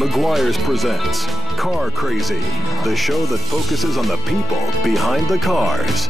Meguiar's presents Car Crazy, the show that focuses on the people behind the cars.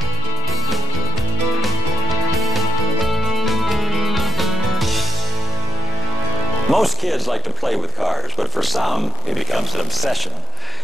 Most kids like to play with cars, but for some, it becomes an obsession.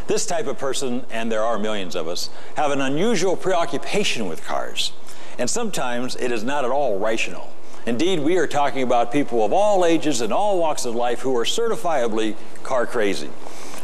This type of person, and there are millions of us, have an unusual preoccupation with cars. And sometimes it is not at all rational. Indeed, we are talking about people of all ages and all walks of life who are certifiably car crazy.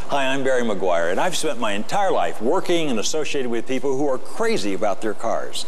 Hi, I'm Barry Meguiar, and I've spent my entire life working and associated with people who are crazy about their cars.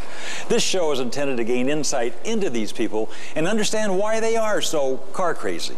This show is intended to gain insight into these people and understand why they are so car crazy.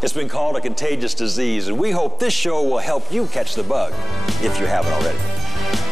It's been called a contagious disease, and we hope this show will help you catch the bug if you haven't already.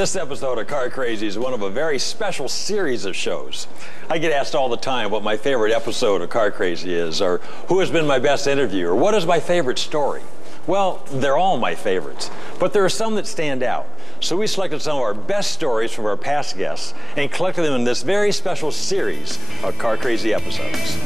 This episode of Car Crazy is one of a very special series of shows. I get asked all the time what my favorite episode of Car Crazy is, or who has been my best interview, or what is my favorite story. Well, they're all my favorites, but there are some that stand out. So we selected some of our best stories from our past guests and collected them in this very special series of Car Crazy episodes.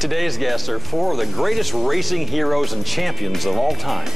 Today's guests are four of the greatest racing heroes and champions of all time.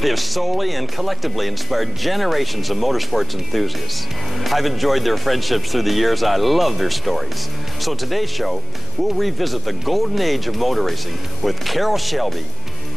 They have solely and collectively inspired generations of motorsports enthusiasts. I've enjoyed their friendships through the years. I love their stories. So today's show, we'll revisit the golden age of motor racing with Carroll Shelby,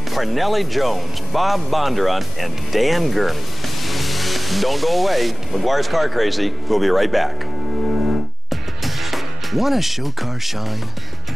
Parnelli Jones, Bob Bondurant, and Dan Gurney. Don't go away. Meguiar's Car Crazy. We'll be right back. Want to show car shine?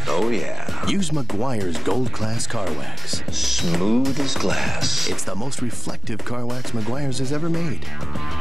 Oh, yeah. Use Meguiar's Gold Class Car Wax. Smooth as glass. It's the most reflective car wax Meguiar's has ever made.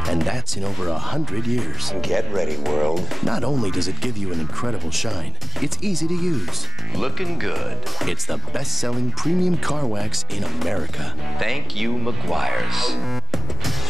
And that's in over a hundred years. Get ready, world. Not only does it give you an incredible shine, it's easy to use. Looking good. It's the best-selling premium car wax in America. Thank you, Meguiar's.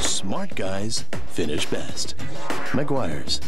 Smart guys finish best. Meguiar's.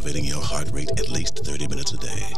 Elevating your heart rate at least 30 minutes a day.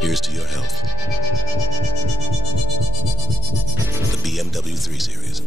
Here's to your health. The BMW 3 Series.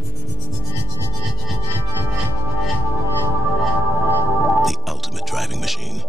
The ultimate driving machine.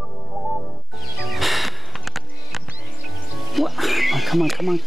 What? Oh, come on, come on.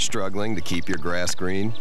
Struggling to keep your grass green?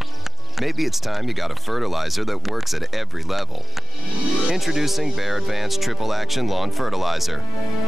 Maybe it's time you got a fertilizer that works at every level. Introducing Bayer Advanced Triple Action Lawn Fertilizer.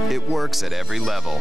It works at every level.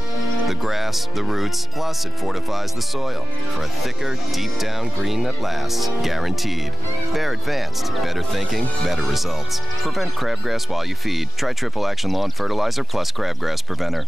The grass, the roots, plus it fortifies the soil for a thicker, deep down green that lasts. Guaranteed. Bayer Advanced. Better thinking, better results. Prevent crabgrass while you feed. Try Triple Action Lawn Fertilizer plus Crabgrass Preventer.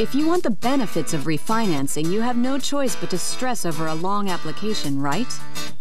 If you want the benefits of refinancing, you have no choice but to stress over a long application, right?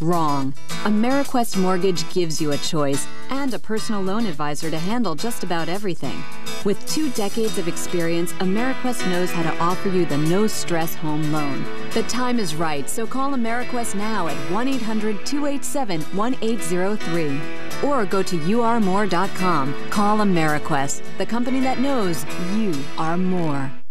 Wrong. AmeriQuest Mortgage gives you a choice and a personal loan advisor to handle just about everything. With two decades of experience, AmeriQuest knows how to offer you the no stress home loan. The time is right, so call AmeriQuest now at 1 800 287 1803 or go to urmore.com. Call AmeriQuest, the company that knows you are more.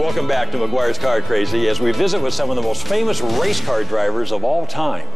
Welcome back to Meguiar's Car Crazy as we visit with some of the most famous race car drivers of all time.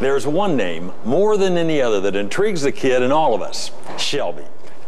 There's one name more than any other that intrigues the kid and all of us Shelby.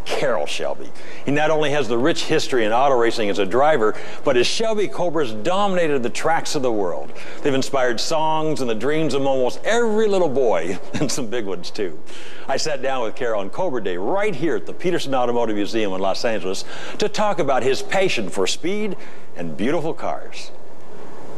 Carroll Shelby. He not only has the rich history in auto racing as a driver, but his Shelby Cobras dominated the tracks of the world. They've inspired songs and the dreams of almost every little boy, and some big ones too. I sat down with Carroll on Cobra Day right here at the Petersen Automotive Museum in Los Angeles to talk about his passion for speed and beautiful cars.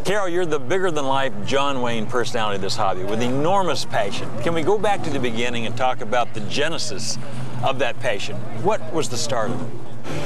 Carroll, you're the bigger than life John Wayne personality of this hobby with enormous passion. Can we go back to the beginning and talk about the genesis of that passion? What was the start of it?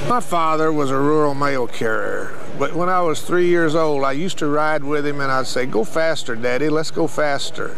My father was a rural mail carrier, but when I was three years old, I used to ride with him and I'd say, Go faster, Daddy, let's go faster.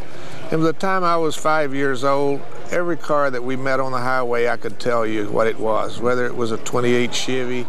And by the time I was five years old, every car that we met on the highway, I could tell you what it was, whether it was a 28 Chevy,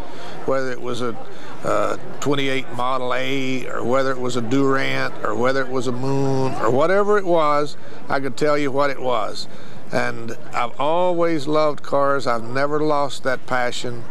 whether it was a uh, 28 Model A, or whether it was a Durant, or whether it was a Moon, or whatever it was, I could tell you what it was. And I've always loved cars. I've never lost that passion.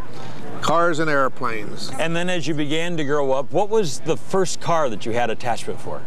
Cars and airplanes. And then as you began to grow up, what was the first car that you had attachment for?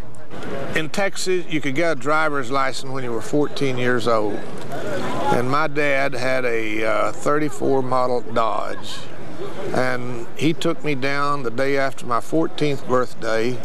In Texas, you could get a driver's license when you were 14 years old. And my dad had a uh, 34 model Dodge. And he took me down the day after my 14th birthday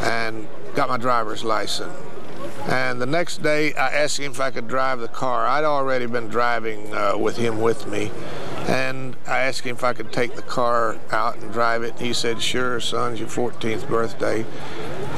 and got my driver's license. And the next day, I asked him if I could drive the car. I'd already been driving uh, with him with me. And I asked him if I could take the car out and drive it. He said, sure, son, it's your 14th birthday.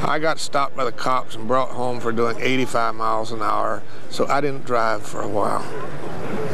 I got stopped by the cops and brought home for doing 85 miles an hour, so I didn't drive for a while.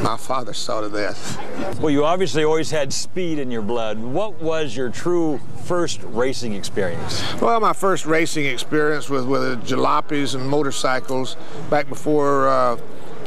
My father saw to that. Well, you obviously always had speed in your blood. What was your true first racing experience? Well, my first racing experience was with jalopies and motorcycles back before uh,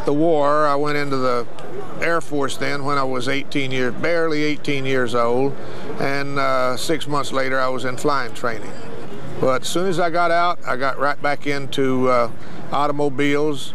the war. I went into the Air Force then when I was 18 years, barely 18 years old, and uh, six months later I was in flying training. But as soon as I got out, I got right back into uh, automobiles.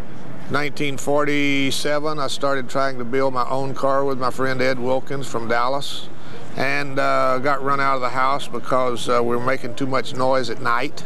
1947, I started trying to build my own car with my friend Ed Wilkins from Dallas and uh, got run out of the house because uh, we were making too much noise at night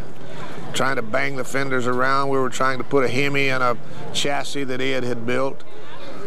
trying to bang the fenders around. We were trying to put a Hemi in a chassis that Ed had built.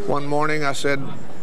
One morning I said,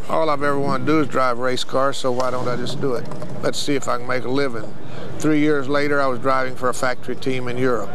all I've ever wanted to do is drive race cars, so why don't I just do it? Let's see if I can make a living. Three years later, I was driving for a factory team in Europe.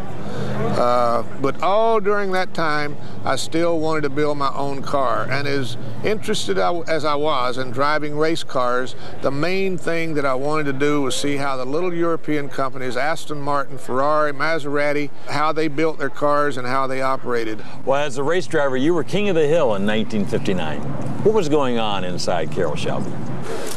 Uh, but all during that time, I still wanted to build my own car. And as interested as I was in driving race cars, the main thing that I wanted to do was see how the little European companies, Aston Martin, Ferrari, Maserati, how they built their cars and how they operated. Well, as a race driver, you were king of the hill in 1959. What was going on inside Carroll Shelby?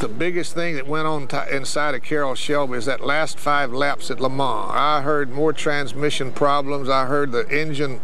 The biggest thing that went on inside of Carroll Shelby is that last five laps at Le Mans. I heard more transmission problems. I heard the engine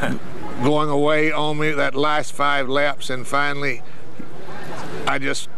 going away on me that last five laps, and finally, I just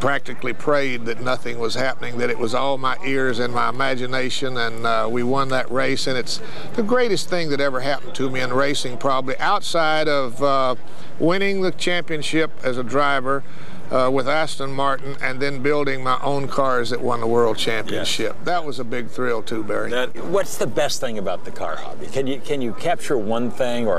practically prayed that nothing was happening, that it was all my ears and my imagination, and uh, we won that race. And it's the greatest thing that ever happened to me in racing, probably outside of uh, winning the championship as a driver uh, with Aston Martin and then building my own cars that won the world championship. Yes. That was a big thrill too, Barry. That, what's the best thing about the car hobby? Can you can you capture one thing or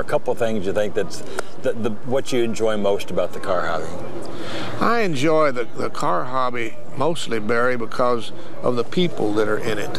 a couple things you think that's the, the, what you enjoy most about the car hobby? I enjoy the, the car hobby mostly, Barry, because of the people that are in it.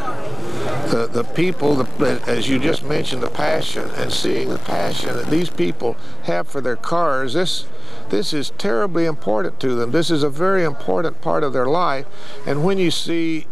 The, the people, the, as you just mentioned, the passion and seeing the passion that these people have for their cars. This this is terribly important to them. This is a very important part of their life. And when you see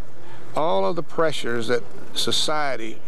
all of the pressures that society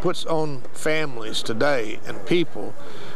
puts on families today and people,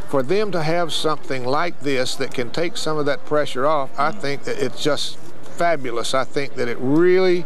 for them to have something like this that can take some of that pressure off, I think that it's just fabulous. I think that it really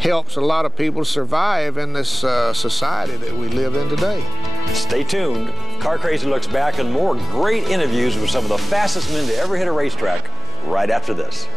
helps a lot of people survive in this uh, society that we live in today. Stay tuned. Car Crazy looks back on more great interviews with some of the fastest men to ever hit a racetrack right after this.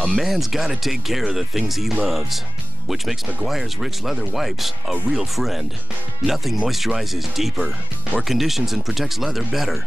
A man's got to take care of the things he loves, which makes Meguiar's Rich Leather Wipes a real friend. Nothing moisturizes deeper or conditions and protects leather better.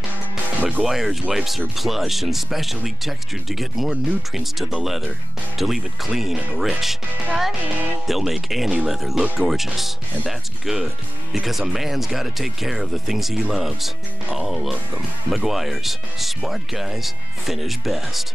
Meguiar's wipes are plush and specially textured to get more nutrients to the leather, to leave it clean and rich. Honey. They'll make any leather look gorgeous, and that's good, because a man's got to take care of the things he loves. All of them. Meguiar's. Smart guys finish best.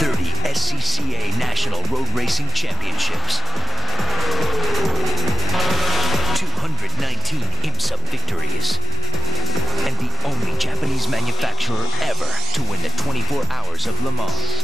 30 SCCA National Road Racing Championships. 219 IMSA victories. And the only Japanese manufacturer ever to win the 24 Hours of Le Mans.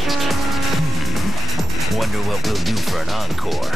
Hmm. Wonder what we'll do for an encore.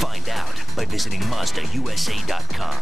Find out by visiting MazdaUSA.com.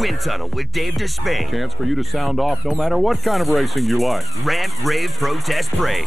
Wind Tunnel with Dave Despain. Chance for you to sound off no matter what kind of racing you like. Rant, rave, protest, praise.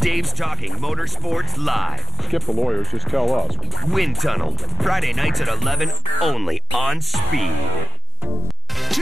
Dave's talking motorsports live. Skip the lawyers, just tell us. Wind Tunnel, Friday nights at 11, only on Speed.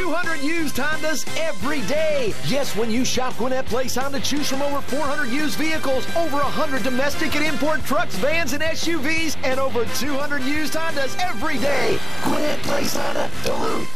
200 used Hondas every day. Yes, when you shop Gwinnett Place Honda, choose from over 400 used vehicles, over 100 domestic and import trucks, vans, and SUVs, and over 200 used Hondas every day. Gwinnett Place Honda, Duluth.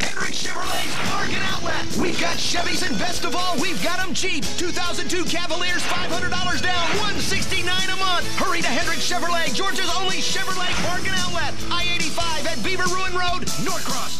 Hendrick Chevrolet's Bargain Outlet. We've got Chevys and best of all, we've got them cheap. 2002 Cavaliers, $500 down, 169 a month. Hurry to Hendrick Chevrolet, Georgia's only Chevrolet Bargain Outlet. I-85 at Beaver Ruin Road, Norcross.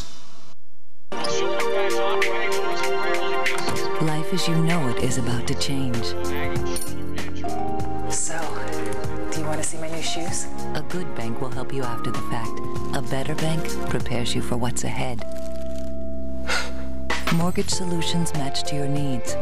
Life as you know it is about to change. So, do you want to see my new shoes? A good bank will help you after the fact. A better bank prepares you for what's ahead. Mortgage solutions match to your needs.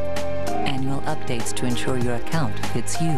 Annual updates to ensure your account fits you.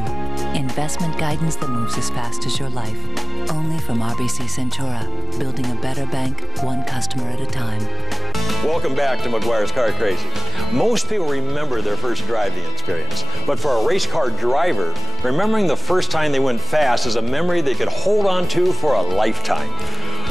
Investment guidance that moves as fast as your life. Only from RBC Centura, building a better bank, one customer at a time. Welcome back to Meguiar's Car Crazy. Most people remember their first driving experience, but for a race car driver, remembering the first time they went fast is a memory they could hold on to for a lifetime.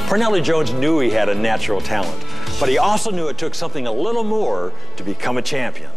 Parnelli Jones knew he had a natural talent, but he also knew it took something a little more to become a champion.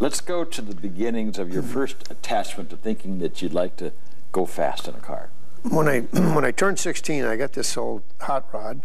Let's go to the beginnings of your first attachment to thinking that you'd like to go fast in a car. When I when I turned 16, I got this old hot rod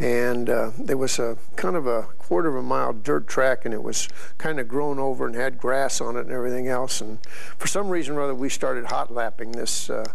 and uh, there was a kind of a quarter of a mile dirt track and it was kind of grown over and had grass on it and everything else. And for some reason or other we started hot lapping this uh,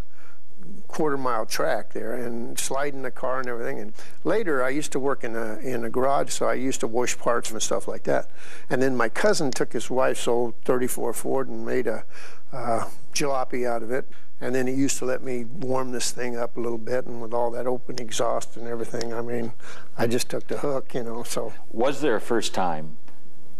quarter mile track there and sliding the car and everything. And later I used to work in a in a garage so I used to wash parts and stuff like that. And then my cousin took his wife's old 34 Ford and made a uh, jalopy out of it and then he used to let me warm this thing up a little bit, and with all that open exhaust and everything, I mean, I just took the hook, you know. So was there a first time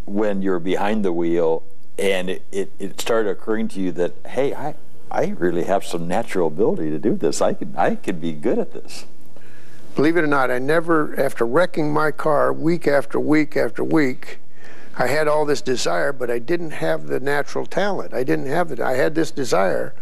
when you're behind the wheel and it, it, it started occurring to you that hey, I I really have some natural ability to do this. I could I could be good at this. Believe it or not, I never, after wrecking my car week after week after week, I had all this desire, but I didn't have the natural talent. I didn't have it. I had this desire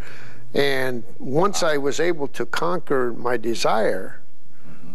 and once I was able to conquer my desire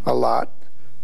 a lot,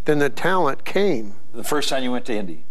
then the talent came. The first time you went to Indy,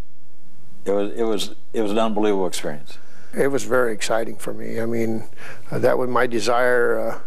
it was it was it was an unbelievable experience. It was very exciting for me. I mean, uh, that was my desire. Uh,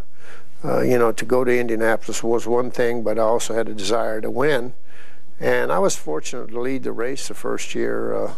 uh, you know, to go to Indianapolis was one thing, but I also had a desire to win. And I was fortunate to lead the race the first year uh,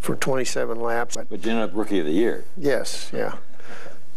for 27 laps. But you ended up rookie of the year. Yes, yeah.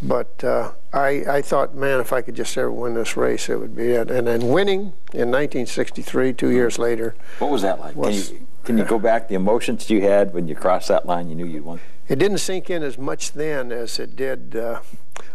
But uh, I, I thought, man, if I could just ever win this race, it would be it. And then winning in 1963, two years later. What was that like? Was, can you, can you go back the emotions you had when you crossed that line? You knew you'd won. It didn't sink in as much then as it did uh,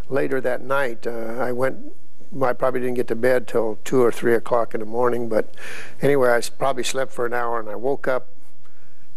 later that night. Uh, I went. I probably didn't get to bed till two or three o'clock in the morning, but anyway, I probably slept for an hour, and I woke up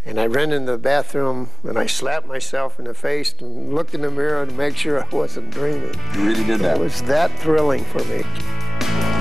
and I ran into the bathroom and I slapped myself in the face and looked in the mirror to make sure I wasn't dreaming. You really did that? It was that thrilling for me.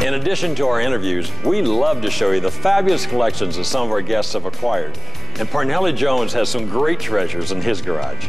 In addition to our interviews, we love to show you the fabulous collections that some of our guests have acquired. And Parnelli Jones has some great treasures in his garage.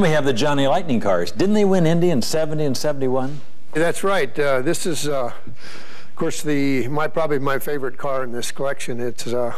We have the Johnny Lightning cars. Didn't they win Indy in 70 and 71? That's right. Uh, this is, uh, of course, the my probably my favorite car in this collection. It's uh,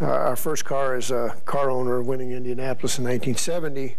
uh, our first car as a car owner winning Indianapolis in 1970.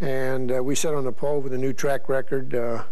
And uh, we set on the pole with a new track record, uh,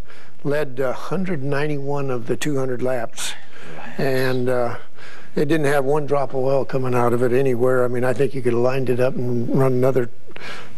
led 191 of the 200 laps. And uh, it didn't have one drop of oil coming out of it anywhere. I mean, I think you could have lined it up and run another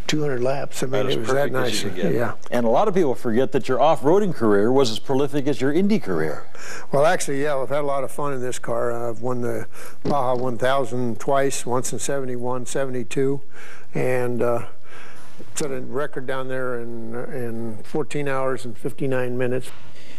200 laps. I mean, it was that nice. Yeah. And a lot of people forget that your off-roading career was as prolific as your Indy career. Well, actually, yeah, we've had a lot of fun in this car. I've won the Baja 1000 twice, once in 71, 72, and uh, set a record down there in, in 14 hours and 59 minutes.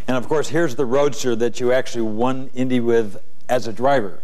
And of course, here's the Roadster that you actually won Indy with as a driver.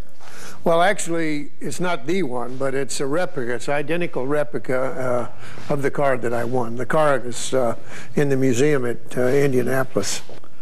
Well, actually, it's not the one, but it's a replica. It's an identical replica uh, of the card that I won. The card is uh, in the museum at uh, Indianapolis.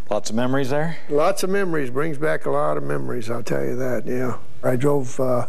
Lots of memories there? Lots of memories. Brings back a lot of memories, I'll tell you that, yeah. I drove uh,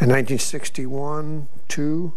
in 1961, 2,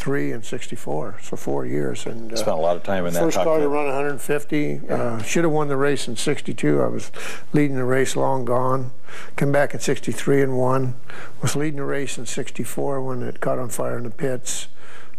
3, and 64, so four years. And uh, Spent a lot of time in that First car to cockpit. run 150. Uh, should have won the race in 62. I was leading the race long gone. Came back in 63 and won. Was leading the race in 64 when it caught on fire in the pits.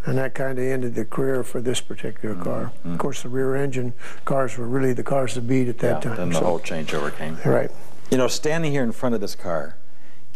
And that kind of ended the career for this particular car. Of course, the rear engine cars were really the cars to beat at that Mm-hmm. Yeah, time. then the so- whole changeover came. Right. You know, standing here in front of this car,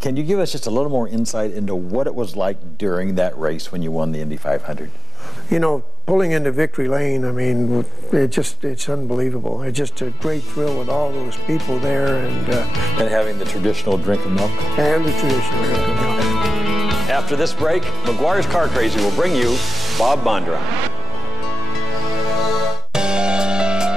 can you give us just a little more insight into what it was like during that race when you won the Indy 500? you know, pulling into victory lane, I mean, it just, it's unbelievable. It's just a great thrill with all those people there and, uh, And having the traditional drink of milk? and the traditional drink of milk. After this break, Meguiar's Car Crazy will bring you Bob Bondurant.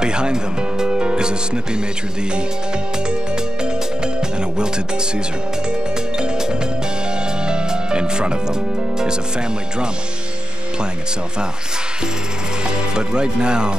Behind them is a snippy maitre d' and a wilted Caesar. In front of them is a family drama playing itself out. But right now,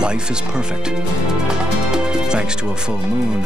life is perfect. Thanks to a full moon,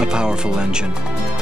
a powerful engine,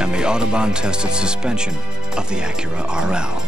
and the Autobahn tested suspension of the Acura RL.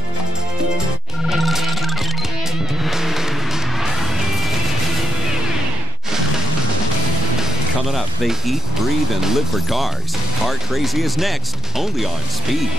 Coming up, they eat, breathe, and live for cars. Car Crazy is next, only on Speed.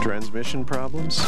Transmission problems?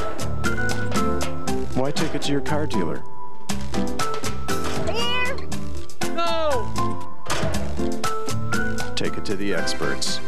Why take it to your car dealer? No! Take it to the experts.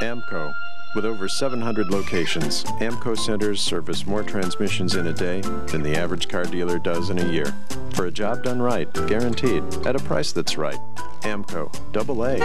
AAMCO. With over 700 locations, AAMCO centers service more transmissions in a day than the average car dealer does in a year. For a job done right, guaranteed, at a price that's right. AAMCO. Double A.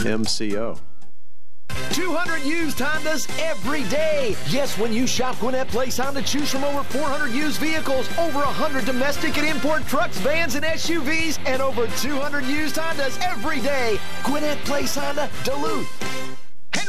MCO. 200 used Hondas every day. Yes, when you shop Gwinnett Place Honda, choose from over 400 used vehicles, over 100 domestic and import trucks, vans, and SUVs, and over 200 used Hondas every day. Gwinnett Place Honda, Duluth.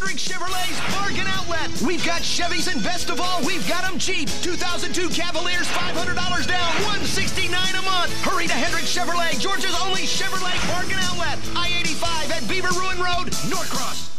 Hendrick Chevrolet's Bargain Outlet. We've got Chevys and best of all, we've got them cheap. 2002 Cavaliers, $500 down, 169 a month. Hurry to Hendrick Chevrolet, Georgia's only Chevrolet Bargain Outlet. I-85 at Beaver Ruin Road, Norcross.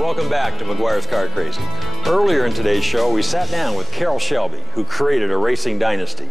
Welcome back to Meguiar's Car Crazy. Earlier in today's show, we sat down with Carroll Shelby, who created a racing dynasty.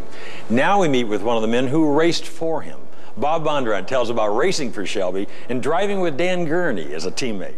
Now we meet with one of the men who raced for him. Bob Bondurant tells about racing for Shelby and driving with Dan Gurney as a teammate.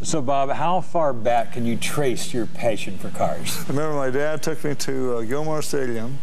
So, Bob, how far back can you trace your passion for cars? I remember my dad took me to uh, Gilmore Stadium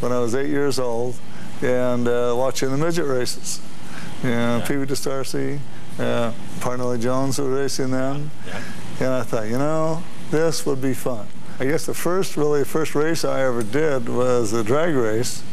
when I was eight years old and uh, watching the midget races. And Pee Wee DeStarcy, uh, Parnelli Jones were racing then. And I thought, you know, this would be fun. I guess the first, really, first race I ever did was a drag race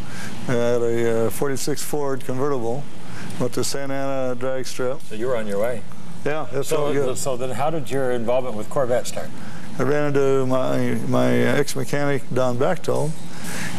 at a uh, 46 Ford convertible. Went to Santa Ana drag strip. So you were on your way. Yeah, that's so, all good. so then how did your involvement with Corvette start? I ran into my my ex-mechanic Don Bechtel,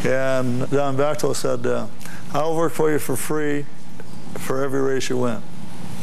and Don Bechtel said, uh, "I'll work for you for free for every race you win."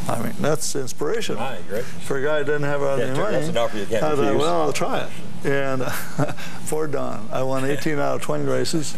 I mean, that's inspirational Right, great. for a guy that doesn't have any Can't- money. that's an offer you can't I thought, well, I'll try it. And for Don, I won 18 out of 20 races.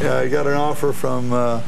Yeah, I got an offer from uh,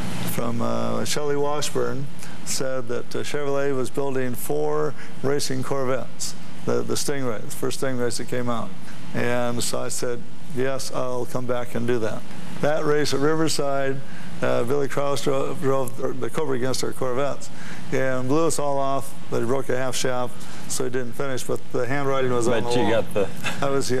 from uh, Shelley Washburn, said that uh, Chevrolet was building four racing Corvettes, the, the Stingray, the first Stingrays that came out. And so I said, yes, I'll come back and do that. That race at Riverside, uh, Billy Krause drove, drove the Cobra against our Corvettes and blew us all off, but he broke a half shaft, so he didn't finish, but the handwriting was on But the you wall. got the- I was the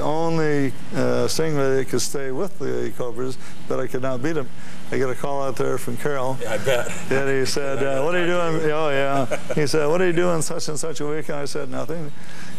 only uh, Stingray that could stay with the Cobras, but I could not beat him. I got a call out there from Carroll. Yeah, I bet. And he said, uh, what are you doing? Oh, yeah. He said, what are you doing such and such a week? And I said, nothing.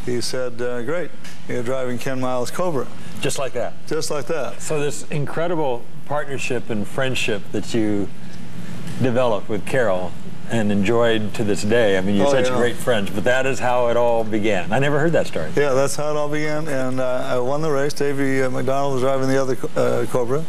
He said, uh, great. You're driving Ken Miles Cobra. Just like that. Just like that. So this incredible partnership and friendship that you developed with Carroll and enjoyed to this day. I mean, you're Oh, such yeah. great friends, but that is how it all began. I never heard that story. Yeah, that's how it all began. And uh, I won the race. Davey uh, MacDonald was driving the other uh, Cobra.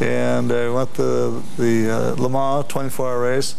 And I went to the uh, Le Mans 24-hour race.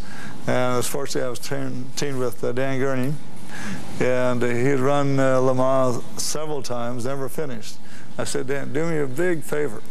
And I was fortunate I was teamed, teamed with uh, Dan Gurney. And uh, he had run uh, Le Mans several times, never finished. I said, Dan, do me a big favor.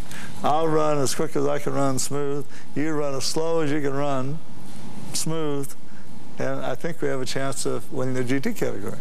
I'll run as quick as I can run smooth. You run as slow as you can run smooth. And I think we have a chance of winning the GT category.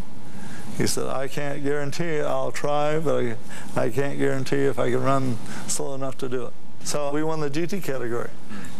He said, I can't guarantee. I'll try, but I, I can't guarantee if I can run slow enough to do it. So we won the GT category,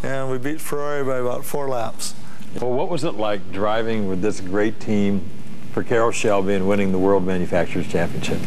and we beat Ferrari by about four laps. Well, what was it like driving with this great team for Carroll Shelby and winning the World Manufacturers Championship?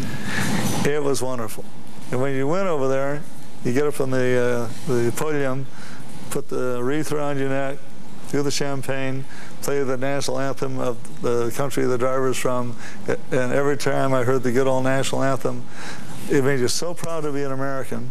It was wonderful. And when you went over there, you get up on the, uh, the podium, put the wreath around your neck, do the champagne, play the national anthem of the country the driver's from, and every time I heard the good old national anthem, it made you so proud to be an American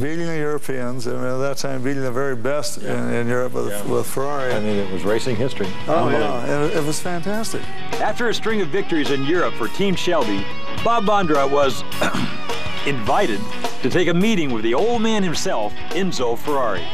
beating the Europeans, and at that time beating the very best yeah. in, in, Europe with, yeah. with, Ferrari. I mean, it was racing history. Oh, yeah, it, it, was fantastic. After a string of victories in Europe for Team Shelby, Bob Bondurant was invited to take a meeting with the old man himself, Enzo Ferrari.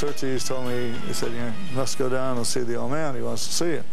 Surtees told me, he said, you must go down and see the old man. He wants to see you.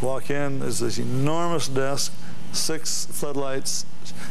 Walk in, there's this enormous desk, six floodlights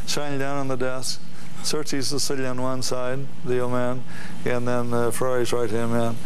shining down on the desk. Surtees is sitting on one side, the old man, and then uh, Ferrari's right hand man.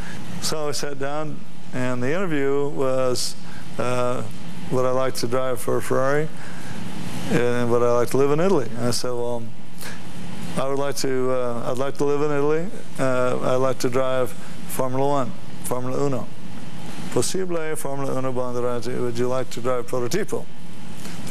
So I sat down, and the interview was uh, I like to drive for Ferrari, and would I like to live in Italy? And I said, well, I would like to. Uh, I'd like to live in Italy. Uh, I'd like to drive Formula One, Formula Uno. Possible Formula Uno Banderati. Would you like to drive prototipo?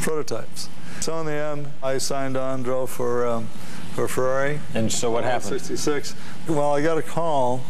Prototypes. So in the end, I signed on, drove for. Um, for Ferrari. And so what happened? 66. Well, I got a call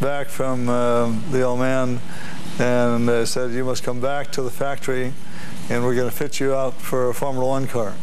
back from uh, the old man and uh, said, you must come back to the factory and we're going to fit you out for a Formula One car.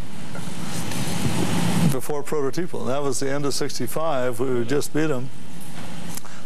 Before prototype. That was the end of 65. We just beat him.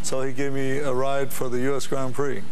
So he gave me a ride for the U.S. Grand Prix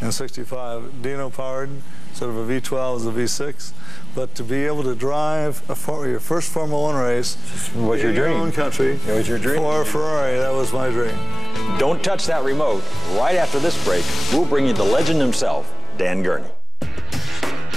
in 65. Dino powered, sort of a V12 as a V6 but to be able to drive a your first Formula One race was your in dream. your own country it was your dream. for Ferrari, that was my dream. Don't touch that remote. Right after this break, we'll bring you the legend himself, Dan Gurney.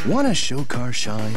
Want a show car shine?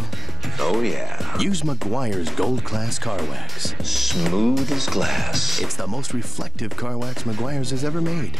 Oh, yeah. Use Meguiar's Gold Class Car Wax. Smooth as glass. It's the most reflective car wax Meguiar's has ever made.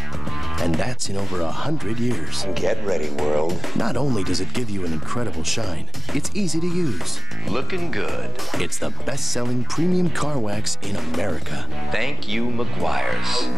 And that's in over a hundred years. Get ready, world. Not only does it give you an incredible shine, it's easy to use. Looking good. It's the best-selling premium car wax in America. Thank you, Meguiar's.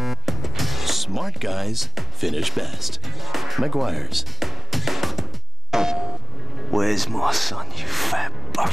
Smart guys finish best. Meguiar's. Where's my son, you fat butt?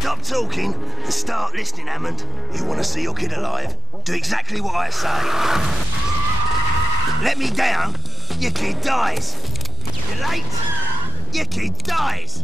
Stop talking and start listening, Hammond. You want to see your kid alive? Do exactly what I say. Let me down, your kid dies. You're late, your kid dies.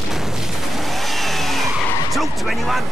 Talk to anyone,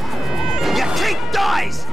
your kid dies.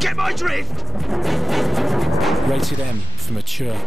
Get my drift? Rated M for mature.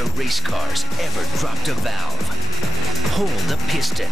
These race cars ever dropped a valve, pulled a piston,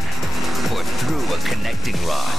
or threw a connecting rod.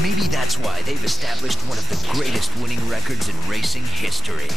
Maybe that's why they've established one of the greatest winning records in racing history.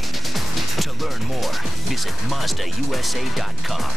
To learn more, visit MazdaUSA.com.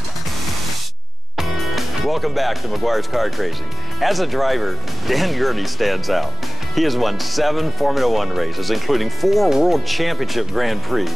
Welcome back to Meguiar's Car Crazy. As a driver, Dan Gurney stands out. He has won seven Formula One races, including four World Championship Grand Prix,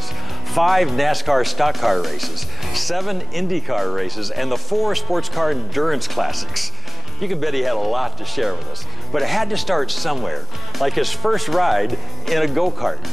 five NASCAR stock car races, seven IndyCar races, and the four sports car endurance classics. You can bet he had a lot to share with us, but it had to start somewhere, like his first ride in a go-kart.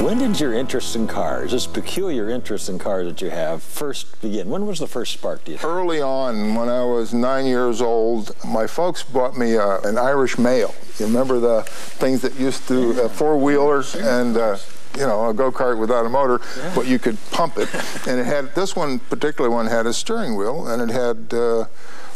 When did your interest in cars, this peculiar interest in cars that you have, first begin? When was the first spark, do you think? Early on, when I was nine years old, my folks bought me uh, an Irish Mail. You remember the things that used to, uh, four-wheelers and uh, you know, a go-kart without a motor, yeah. but you could pump it. and it had, this one, particular one, had a steering wheel, and it had uh,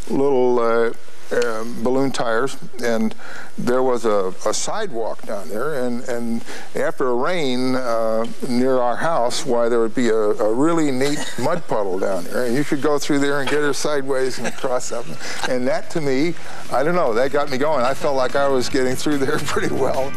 little uh, uh, balloon tires, and there was a, a, sidewalk down there. And, and after a rain uh, near our house, why there would be a, a, really neat mud puddle down there, and you could go through there and get her sideways and cross up. And that, to me, I don't know, that got me going. I felt like I was getting through there pretty well.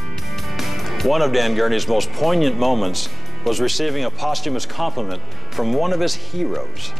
One of Dan Gurney's most poignant moments was receiving a posthumous compliment from one of his heroes.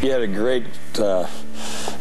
He had a great uh,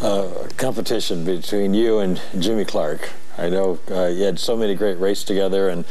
uh, competition between you and Jimmy Clark. I know uh, you had so many great races together, and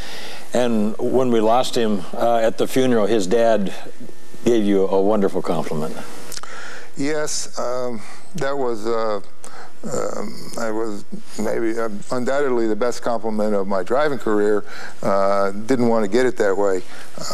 and when we lost him uh, at the funeral, his dad gave you a wonderful compliment. Yes, um, that was. Um, I was maybe uh, undoubtedly the best compliment of my driving career. Uh, didn't want to get it that way.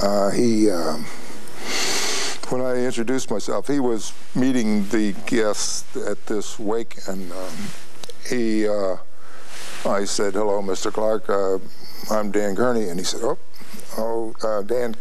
Uh, he, um, when I introduced myself, he was meeting the guests at this wake, and um, he, uh, I said, "Hello, Mr. Clark. Uh, I'm Dan Gurney," and he said, "Oh." Oh, uh, Dan,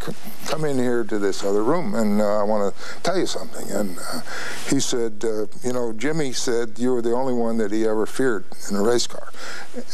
come in here to this other room, and uh, I want to tell you something. And uh, he said, uh, you know, Jimmy said you were the only one that he ever feared in a race car.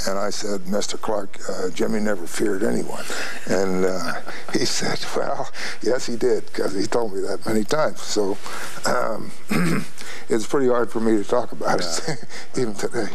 And I said, Mr. Clark, uh, Jimmy never feared anyone. And uh, he said, well, yes, he did, because he told me that many times. So um, it's pretty hard for me to talk about yeah. it, even today.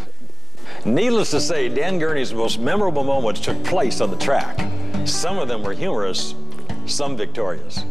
Needless to say, Dan Gurney's most memorable moments took place on the track. Some of them were humorous, some victorious.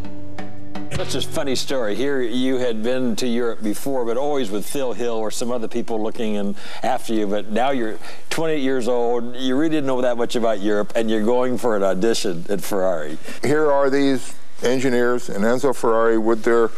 Such a funny story. Here you had been to Europe before, but always with Phil Hill or some other people looking and after you. But now you're 28 years old. You really didn't know that much about Europe, and you're going for an audition at Ferrari. Here are these engineers in Enzo Ferrari with their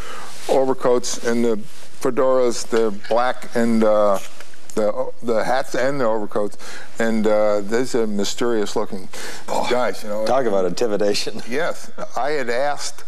overcoats and the fedoras, the black and uh, the the hats and the overcoats, and uh, there's a mysterious looking oh, guys. You know, talk about intimidation. Yes, I had asked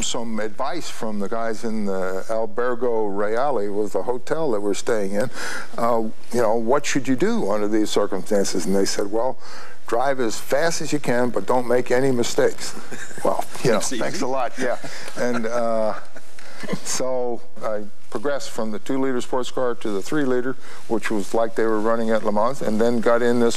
some advice from the guys in the Albergo Reale was the hotel that we're staying in. Uh, you know, what should you do under these circumstances? And they said, well, drive as fast as you can, but don't make any mistakes. well, you know, thanks a lot. Yeah, and uh, so I progressed from the two liter sports car to the three liter, which was like they were running at Le Mans, and then got in this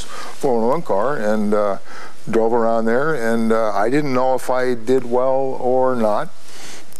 Formula One car and uh, drove around there. And uh, I didn't know if I did well or not.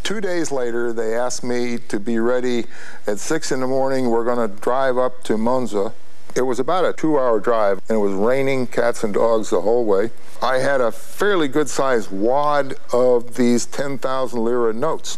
Two days later, they asked me to be ready at six in the morning. We're going to drive up to Monza. It was about a two hour drive, and it was raining cats and dogs the whole way. I had a fairly good sized wad of these 10,000 lira notes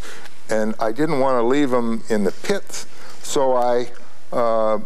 and I didn't want to leave them in the pits, so I uh,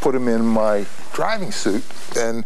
put them in my driving suit. And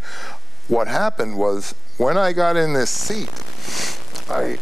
what happened was when I got in this seat, I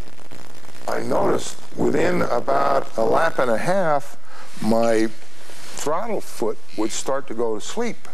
I noticed within about a lap and a half, my throttle foot would start to go to sleep.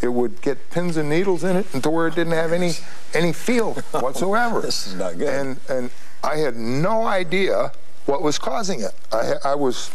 It would get pins and needles in it and to where it didn't have any any feel whatsoever. this is not good. And and I had no idea what was causing it. I, I was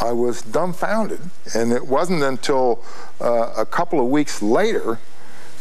I was dumbfounded, and it wasn't until uh, a couple of weeks later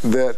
that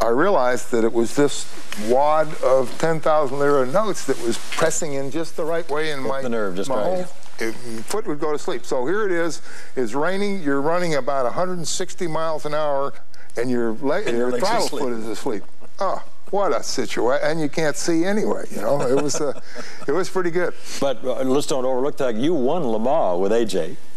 I realized that it was this wad of 10,000 lira notes that was pressing in just the right way in my the nerve just my right. whole foot would go to sleep. So here it is. It's raining. You're running about 160 miles an hour, and your, leg, and your, your throttle foot is asleep. Oh, what a situation! And you can't see anyway. You know, it was uh, it was pretty good. But uh, let's don't overlook that. You won Le Mans with AJ.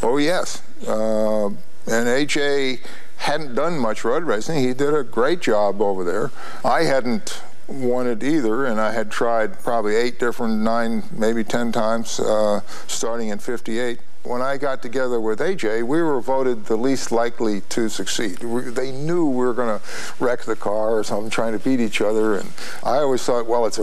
Oh yes, uh, and AJ hadn't done much road racing. He did a great job over there. I hadn't won it either, and I had tried probably eight different, nine, maybe ten times, uh, starting in '58 when I got together with AJ, we were voted the least likely to succeed. We, they knew we were going to wreck the car or something, trying to beat each other. And I always thought, well, it's a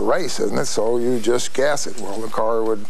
race, isn't it? So you just gas it. Well, the car would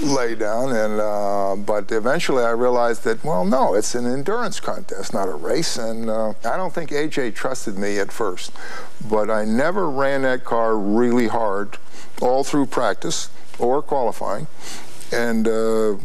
lay down. And uh, but eventually, I realized that, well, no, it's an endurance contest, not a race. And uh, I don't think AJ trusted me at first, but I never ran that car really hard all through practice or qualifying. And uh,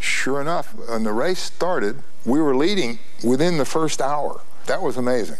Sure enough, when the race started, we were leading within the first hour. That was amazing.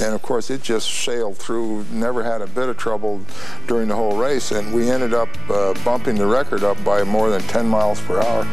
And of course, it just sailed through, never had a bit of trouble during the whole race. And we ended up uh, bumping the record up by more than 10 miles per hour.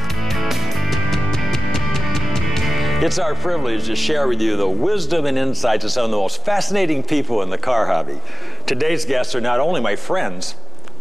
It's our privilege to share with you the wisdom and insights of some of the most fascinating people in the car hobby. Today's guests are not only my friends,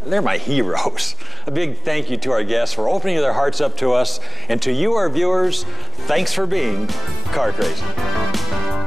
they're my heroes. A big thank you to our guests for opening their hearts up to us. And to you, our viewers, thanks for being car crazy.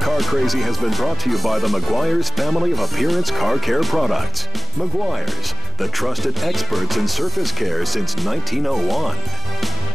Car Crazy has been brought to you by the Meguiar's family of appearance car care products. Meguiar's, the trusted experts in surface care since 1901.